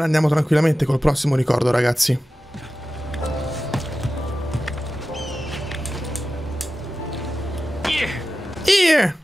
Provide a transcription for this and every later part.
Allora andiamo tranquillamente col prossimo ricordo, ragazzi. Yeah.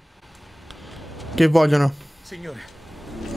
Che vogliono? Signore,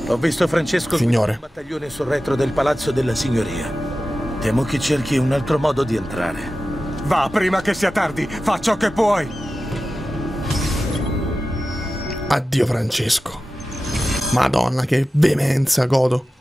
ho visto Francesco Signore. un battaglione sul retro del palazzo della signoria. Temo che cerchi un altro modo di entrare. Va prima che sia tardi, fa ciò che puoi. Addio Francesco. Madonna, che veemenza, godo.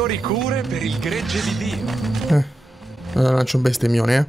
Migliori cure per il gregge di Dio. Eh. Allora lancio un bestemmione, eh.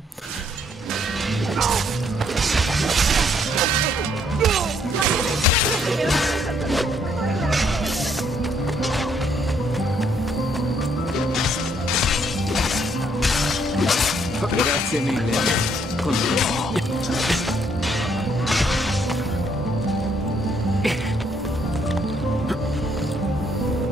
Grazie mille.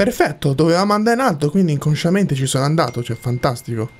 Perfetto, dovevamo andare in alto, quindi inconsciamente ci sono andato, cioè fantastico.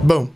Boom.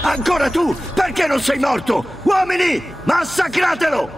Ancora tu! Perché non sei morto? Uomini! Massacratelo!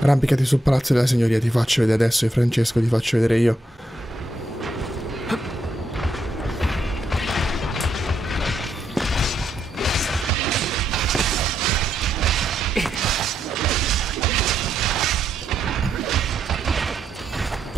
Arrampicati sul palazzo della signoria, ti faccio vedere adesso e Francesco ti faccio vedere io.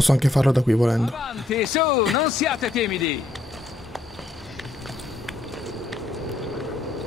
Posso anche farlo da qui volendo. Avanti, su, non siate timidi.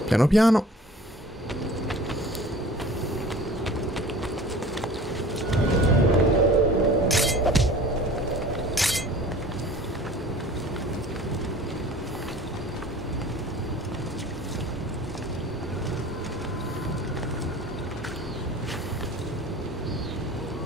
Piano piano.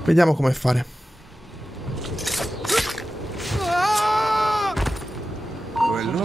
Vediamo come fare.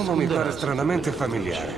Quell'uomo mi pare stranamente familiare.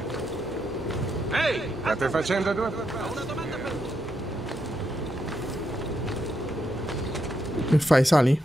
Ehi! State facendo due... Che fai, sali?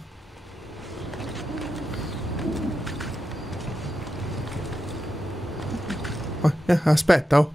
Oh, eh, aspetta, oh.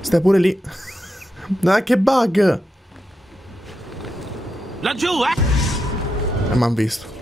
Stai pure lì. Dai, che bug! Laggiù, eh! Eh, m'han visto.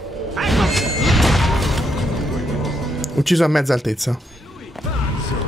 Ucciso a mezza altezza.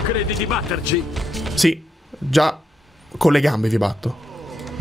Credi di batterci? Sì, già con le gambe vi batto.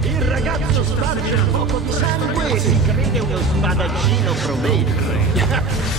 Il ragazzo sparge un poco di sangue si crede uno spadaccino promettore.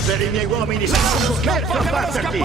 per i miei uomini sono uno scherzo a batterti!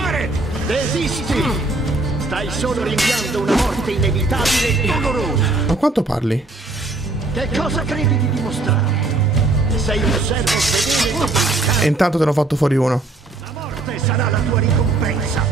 Desisti! Stai solo rinviando una morte inevitabile e dolorosa. Ma quanto parli? Che cosa credi di dimostrare? Sei un servo fedele E intanto te ne ho fatto fuori uno. Sarà la tua ricompensa.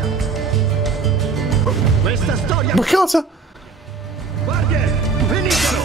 Questa storia... Ma cosa? Guardie, venitelo!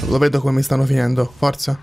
Lo vedo come mi stanno finendo. Forza.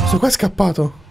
Questo qua è scappato.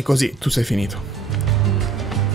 E così tu sei finito.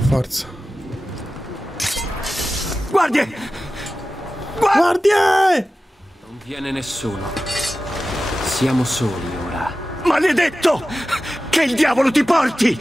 Forza. Guardie! Guardie! Non viene nessuno. Siamo soli ora. Maledetto! Che il diavolo ti porti!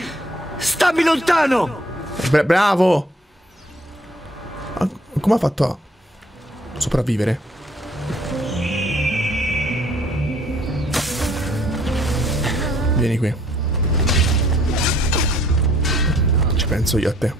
Stammi lontano! Bra- bravo! Ma come ha fatto a sopravvivere? Vieni qui. Ci penso io a te.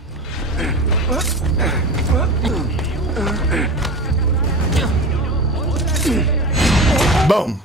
Boom!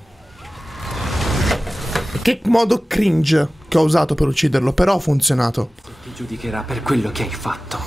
Che modo cringe che ho usato per ucciderlo, però ha funzionato. Ti giudicherà per quello che hai fatto.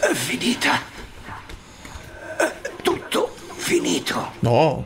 È finita. È tutto finito. No.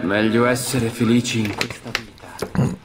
Meglio essere felici in questa vita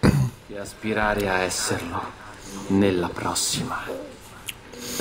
aspirare a esserlo nella prossima.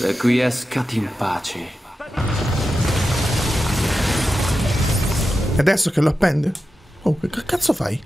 Requiescat in pace. E adesso che lo appende? Oh, che cazzo fai?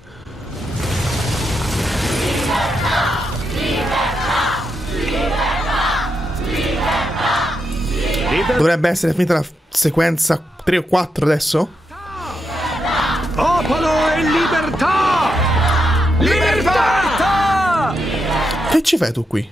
Dovrebbe essere finita la sequenza 3 o 4 adesso? Popolo e libertà! Libertà! Che ci fai tu qui?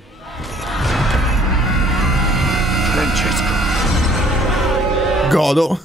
Francesco. Godo.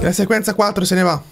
La sequenza 4 se ne va.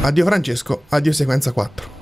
Addio Francesco, addio sequenza 4.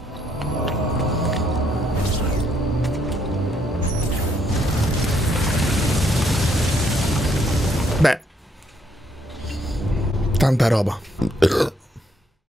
tanta roba.